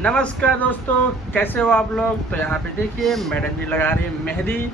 नमस्कार दोस्तों कैसे हो आप लोग? तो यहाँ पे देखिए मैडम जी लगा रही है मेहंदी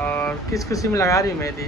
और किस खुशी में लगा रही है मेहंदी?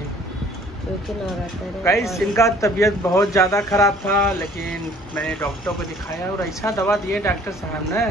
गाइस इनका तबीयत बहुत ज़्यादा ख़राब था लेकिन मैंने डॉक्टर को दिखाया और ऐसा दवा दिए डॉक्टर साहब ने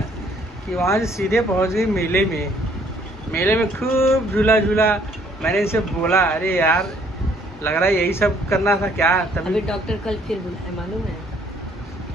कि वहाँ से सीधे पहुँच गई मेले में। मेले में खूब झूला झूला मैंने इसे बोला अरे यार लग रहा है यही सब करना था क्या? तभी डॉक्टर कल फिर मालूम है?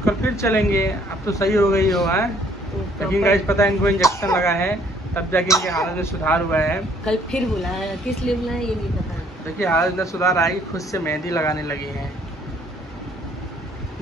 कल फिर चलेंगे। अब तो सही हो गई हो है? तो लेकिन गाइस पता है इनको इंजेक्शन लगा है तब जाके इनके हालत में सुधार हुआ है। कल फिर बुलाया किस लिए बुलाया ये नहीं पता। देखिए हालत में सुधार आई खुद से मेहंदी लगाने लगी हैं।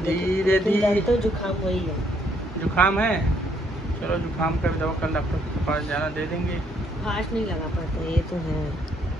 धीरे धीरे हो जुकाम वही है। जुकाम है? चलो जुकाम का भी दवा कल डॉक्टर के पास जाना दे देंगे। फास्ट नहीं लगा पाते ये तो है।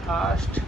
फास्ट।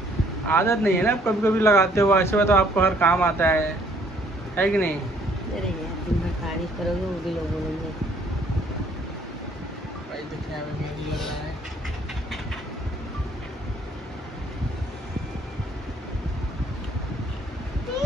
आदत नहीं है ना कभी कभी लगाते हो ऐसे में तो आपको हर काम आता है। है कि नहीं? अरे यार दिन भर तारीफ़ करोगे वो भी लोग बोलेंगे।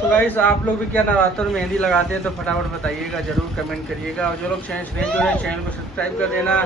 तो गाइस आप लोग भी क्या नवरात्र में मेहंदी लगाते हैं तो फटाफट बताइएगा, ज़रूर कमेंट करिएगा। और जो लोग चैनल से जो है चैनल को सब्सक्राइब कर देना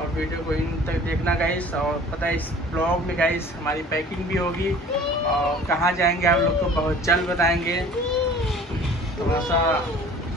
और वीडियो को इन तक देखना गाइस और पता है, इस ब्लॉग में गाइस हमारी पैकिंग भी होगी। और कहाँ जाएँगे आप लोग को बहुत जल्द बताएँगे। थोड़ा सा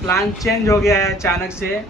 प्लान चेंज हो गया है अचानक से।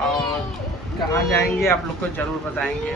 और कहाँ जाएँगे? आप लोग को ज़रूर बताएँगे।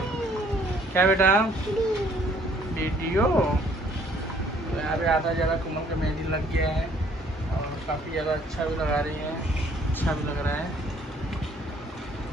क्या बेटा? वीडियो तो यहाँ पे आधा ज़्यादा कुमल का मेहंदी लग गया है और काफ़ी ज़्यादा अच्छा भी लगा रही है। अच्छा भी लग रहा है।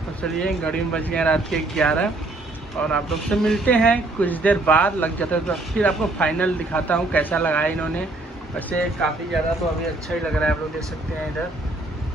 तो चलिए घड़ी में बज गए रात के ग्यारह और आप लोग से मिलते हैं कुछ देर बाद लग जाता है तो फिर आपको फाइनल दिखाता हूँ कैसा लगाया इन्होंने। वैसे काफ़ी ज़्यादा तो अभी अच्छा ही लग रहा है आप लोग देख सकते हैं इधर।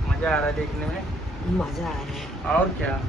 मज़ा आ रहा है देखने में। मज़ा आ रहा है। और क्या?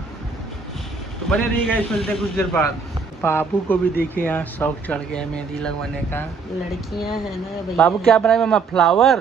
तो बने रहिएगा इस मिलते हैं कुछ देर बाद। बाबू को भी देखिए यहाँ शौक चढ़ गया है मेहंदी लगवाने का। लड़कियाँ है ना भैया। बाबू क्या बना मम्मा? फ्लावर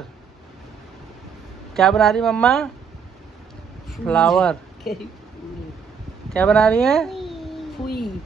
क्या बना रही मम्मा? फ्लावर क्या बना रही है? फुई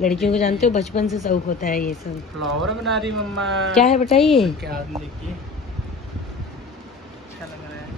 लड़कियों को जानते हो बचपन से शौक होता है ये सब। फ्लावर बना रही मम्मा। क्या है बताइए? क्या देखिए। अच्छा लग रहा है।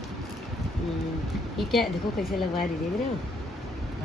हम्म, ये क्या देखो कैसे लगवा रही देख रहे हो?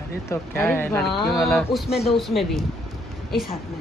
अरे तो क्या अरे है लड़की वाला। उसमें दो उसमें भी। इस हाथ में।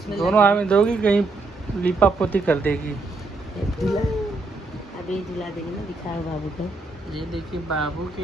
इसमें दोनों हाथ में दोगी कहीं लिपा पोती कर देगी। अभी दूल्हा देंगे ना दिखाओ बाबू को। ये देखिए बाबू के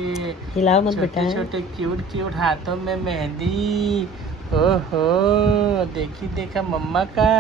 हिलाओ मत बेटा। छोटे छोटे क्यूट क्यूट हाथों में मेहंदी। ओहो देखी देखा मम्मा का।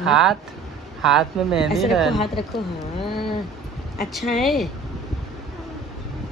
हाथ हाथ में मेहंदी रखो हाथ रखो। हाँ। अच्छा है।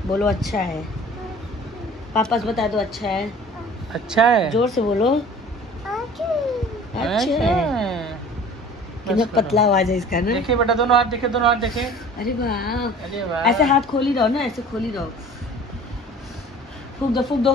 बोलो अच्छा है। पापा से बता दो अच्छा है। अच्छा है? ज़ोर से बोलो। अच्छा। है। कितना पतला आवाज़ है इसका ना। देखिए बेटा दोनों हाथ देखे दोनों हाथ देखे अरे वाह। अरे वाह। ऐसे हाथ खोली रहो ना ऐसे खोली रहो। फूक दो फूक दो।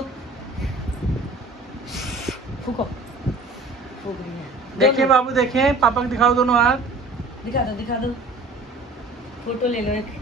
फूको। फूक रही है। देखिए बाबू देखिए पापा को दिखाओ दोनों हाथ। दिखा दो दिखा दो। फ़ोटो ले लो एक।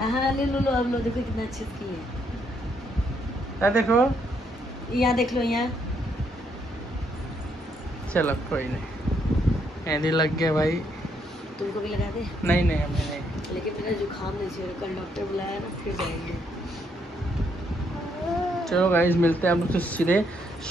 हाँ ले लो लो अब लो देखो कितना अच्छी की है देखो। यहाँ देख लो यहाँ। चलो कोई नहीं। मेहंदी लग गया भाई। तुमको भी लगा दे? नहीं नहीं हमें नहीं। लेकिन मेरा जुकाम नहीं चाहिए कल डॉक्टर बुलाया ना फिर जाएँगे। चलो गाइस मिलते हैं हम लोग सीधे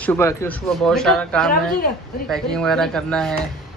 सुबह की सुबह बहुत सारा काम है पैकिंग वगैरह करना है।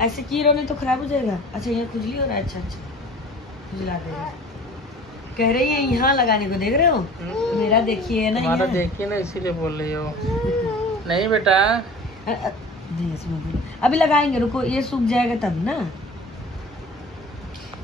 ऐसे की रहो नहीं तो खराब हो जाएगा। अच्छा यहाँ खुजली हो रहा है। अच्छा अच्छा। खुजला देगा कह रही है यहाँ लगाने को देख रहे हो? मेरा देखिए ना हमारा देखिए ना इसीलिए बोल रही हो। नहीं बेटा। जी, इसमें भी- अभी लगाएँगे रुको ये सूख जाएगा तब ना।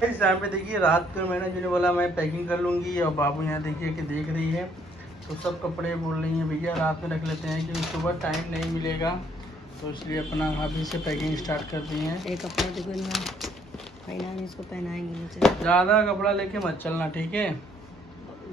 इस यहाँ पे देखिए रात को मैंने जिन्हें बोला मैं पैकिंग कर लूँगी और बाबू यहाँ देखिए कि देख रही है। तो सब कपड़े बोल रही हैं भैया रात में रख लेते हैं क्योंकि सुबह टाइम नहीं मिलेगा। तो इसलिए अपना अभी से पैकिंग स्टार्ट कर दी है। एक कपड़ा देखो फाइनल इसको पहनाएँगे नीचे। ज़्यादा कपड़ा लेके मत चलना ठीक है?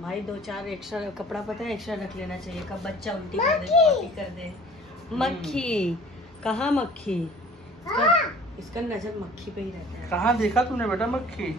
भाई दो चार एक्स्ट्रा कपड़ा पता है एक्स्ट्रा रख लेना चाहिए। कब बच्चा उल्टी कर दे पॉटी कर दे। मक्खी! कहाँ मक्खी? इसका, इसका नज़र मक्खी पे ही रहता है। कहाँ देखा तूने बेटा मक्खी?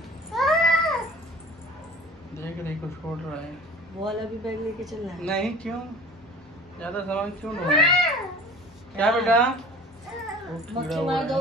देख रही कुछ छोड़ रहा है। वो वाला भी बैग लेके चलना है? नहीं क्यों? ज़्यादा सामान क्यों ढोना है? क्या बेटा? मक्खी मार दो।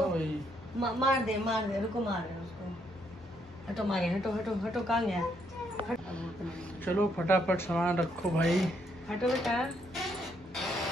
मा, मार दे मार दे रुको मार दे उसको। हटो मारे हटो हटो हटो कहाँ गया? चलो फटाफट सामान रखो भाई। हटो बेटा।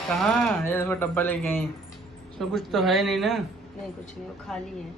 कहाँ? ये देखो डब्बा ले गई इसमें कुछ तो है नहीं ना? नहीं कुछ नहीं वो खाली है।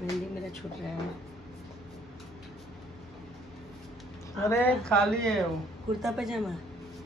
मेहंदी मेरा छूट रहा है। अरे खाली है वो। कुर्ता पजामा?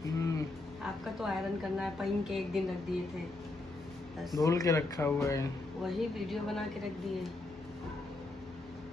हम्म, आपका तो आयरन करना है पहन के एक दिन रख दिए थे। धुल के रखा हुआ है। वही वीडियो बना के रख दिए।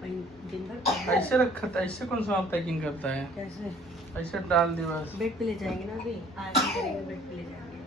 दिन भर ऐसे रखा था ऐसे कौन सा पैकिंग करता है? कैसे? ऐसे डाल दिया बस। बेड पे ले जाएँगे ना अभी? आयरन करेंगे बेड पे ले जाएँगे।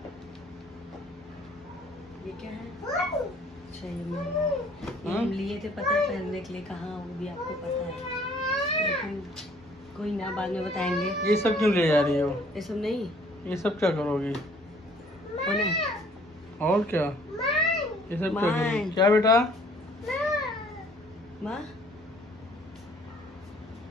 ये क्या है? अच्छा ये मेरा हम हम्म? लिए थे पता है पहनने के लिए कहाँ वो भी आपको पता है। लेकिन कोई ना बाद में बताएँगे। ये सब क्यों ले जा रही हो? ये सब नहीं। ये सब क्या करोगी? और क्या? ये सब क्या करोगी? क्या बेटा? माँ।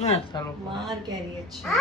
ना चलो मार कह रही है अच्छा।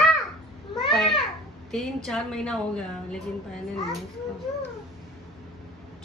तीन चार महीना हो गया लेकिन पहने नहीं है इसको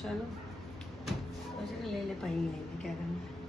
चलो। सोच ले ले पहन लेंगे क्या करना है।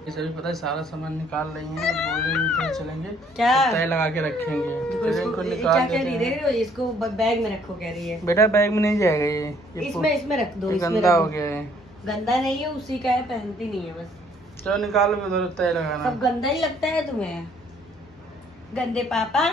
ये सभी पता है सारा सामान निकाल रही हैं बोले चलेंगे क्या? तय लगा के रखेंगे। इसको निकाल क्या इसको बैग में रखो कह रही है। बेटा बैग में नहीं जाएगा ये। ये इसमें इसमें रख दो गंदा हो गया है। गंदा नहीं है उसी का है पहनती नहीं है बस। चलो निकालो भी उधर तय लगाना। सब गंदा ही लगता है तुम्हें? गंदे पापा।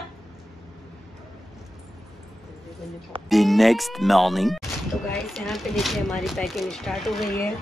The next morning. तो गाइस यहाँ पे देखिए हमारी पैकिंग स्टार्ट हो गई है।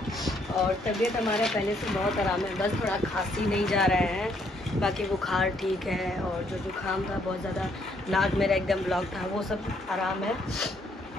और तबीयत हमारा पहले से बहुत आराम है, बस थोड़ा खांसी नहीं जा रहा है। बाकी बुखार ठीक है और जो जुकाम था, बहुत ज़्यादा नाक मेरा एकदम ब्लॉक था, वो सब आराम है।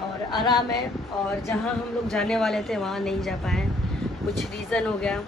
और आराम है और जहाँ हम लोग जाने वाले थे, वहाँ नहीं जा पाए। कुछ रीज़न हो गया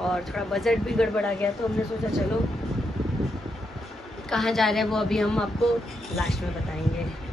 और थोड़ा बजट भी गड़बड़ा गया तो हमने सोचा चलो कहाँ जा रहे हैं वो अभी हम आपको लास्ट में बताएँगे।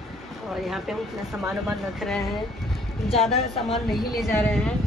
और यहाँ पे हम अपना सामान वामान रख रहे हैं। ज़्यादा सामान नहीं ले जा रहे हैं।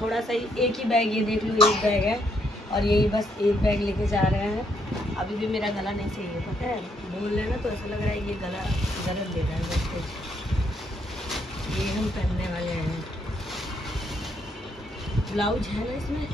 थोड़ा सा ही एक ही बैग ये देख लो एक बैग है। और यही बस एक बैग लेके जा रहे हैं। अभी भी मेरा गला नहीं है पता है? बोल रहे ना तो ऐसा लग रहा है ये गला गलत दे रहा है बस कुछ। ये हम पहनने वाले हैं। ब्लाउज है ना इसमें?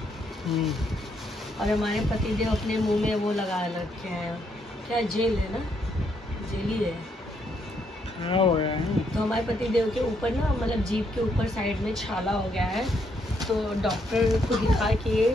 हम्म, और हमारे पतिदेव अपने मुँह में वो लगा रखे हैं। क्या जेल है ना? जेल ही है। तो हमारे पतिदेव के ऊपर ना मतलब जीप के ऊपर साइड में छाला हो गया है। तो डॉक्टर को दिखा के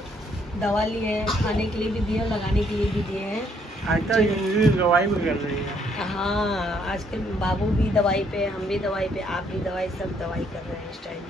दवा लिए है खाने के लिए भी दिए और लगाने के लिए भी दिए हैं। आजकल ज़िंदगी गवाही कर रही है। हाँ आजकल बाबू भी दवाई पे हम भी दवाई पे आप भी दवाई सब दवाई कर रहे हैं इस टाइम।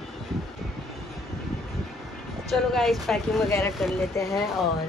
चलो गाइस पैकिंग वगैरह कर लेते हैं और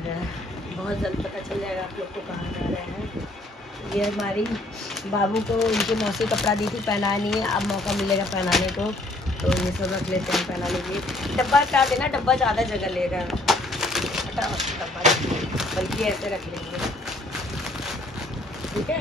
बहुत जल्द पता चल जाएगा आप लोग को कहाँ जा रहे हैं। ये हमारी बाबू को उनकी मौसी कपड़ा दी थी पहनानी है। अब मौका मिलेगा पहनाने को। तो ये सब रख लेते हैं पहनाने के डब्बा हटा देना? डब्बा ज़्यादा जगह लेगा। डब्बा बल्कि ऐसे रख लेंगे। ठीक है?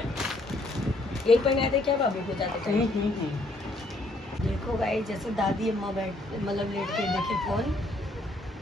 यही पहनाए थे क्या बाबू को जाते हम्म, टाइम हम्म, हम्म। देखो गाइस जैसे दादी अम्मा बैठ मतलब लेट के देखे फ़ोन।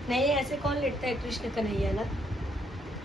नहीं ऐसे कौन लेटता है? कृष्ण कन्हैया ना?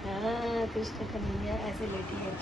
हाँ कृष्ण कन्हैया ऐसे लेटी है।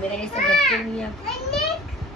मेरा ये सब रखे नहीं है।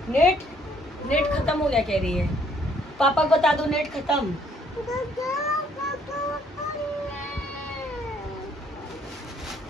नेट नेट खत्म हो गया कह रही है। पापा बता दो नेट खत्म।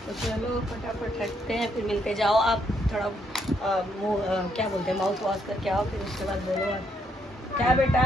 तो चलो फटाफट रखते हैं फिर मिलते जाओ। आप थोड़ा मुँह अ, क्या बोलते हैं माउथ वॉश करके आओ फिर उसके बाद बोलो आप। क्या बेटा?